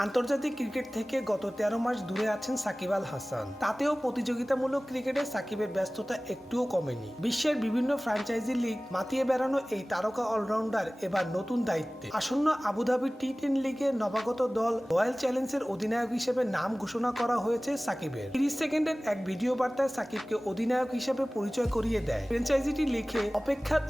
আন্তর্জাতিক ক্রিকেট থেকে গত তেরো মাস দূরে আছেন সাকিব আল হাসান। তাতেও প্রতিযোগিতামূলক ক্রিকেটে সাকিবের ব্যস্ততা একটুও কমেনি। বিশ্বের বিভিন্ন ফ্র্যাঞ্চাইজি লিগ মাতিয়ে বেড়ানো এই তারকা অলরাউন্ডার এবার নতুন দায়িত্বে। আসন্ন আবুধাবি টি টেন লিগে নবাগত দল রয়্যাল চ্যালেঞ্জের অধিনায়ক হিসেবে নাম ঘোষণা করা হয়েছে সাকিবের। তিরিশ সেকেন্ডের এক ভিডিও বার্তায় সাকিবকে অধিনায়ক হিসেবে পরিচয় করিয়ে দেয়। ফ্র্যাঞ্চাইজিটি লিখে অপেক্ষার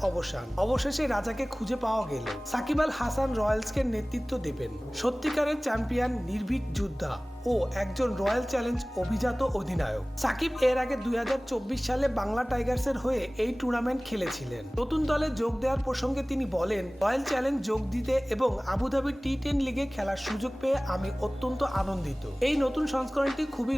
অবসান। অবশেষে রাজাকে খুঁজে পাওয়া গেল। সাকিব আল হাসান রয়্যালসকে নেতৃত্ব দেবেন। সত্যিকারের চ্যাম্পিয়ন নির্ভীক যোদ্ধা। ও একজন রয়্যাল চ্যালেঞ্জ অভিজাত অধিনায়ক। সাকিব এর আগে দু হাজার চব্বিশ সালে বাংলা টাইগার্সের হয়ে এই টুর্নামেন্ট খেলেছিলেন। নতুন দলে যোগ দেওয়ার প্রসঙ্গে তিনি বলেন, রয়্যাল চ্যালেঞ্জ যোগ দিতে এবং আবুধাবি টি টেন লিগে খেলার সুযোগ পেয়ে আমি অত্যন্ত আনন্দিত। এই নতুন সংস্করণটি খুবই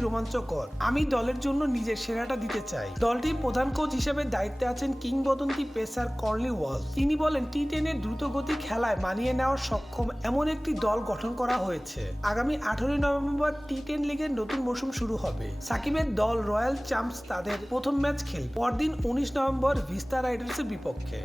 রোমাঞ্চকর। আমি দলের জন্য নিজের সেরাটা দিতে চাই। দলটির প্রধান কোচ হিসেবে দায়িত্বে আছেন কিংবদন্তি পেসার কর্লি ওয়াল তিনি বলেন টি টেনের দ্রুতগতি খেলায় মানিয়ে নেওয়ার সক্ষম এমন একটি দল গঠন করা হয়েছে। আগামী আঠারোই নভেম্বর টি টেন লিগের নতুন মৌসুম শুরু হবে। সাকিবের দল রয়্যাল চ্যাম্পস তাদের প্রথম ম্যাচ খেলবে। পরদিন উনিশ নভেম্বর ভিস্তা রাইডার্সের বিপক্ষে।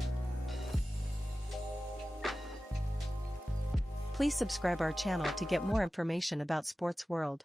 Please subscribe our channel to get more information about Sports World.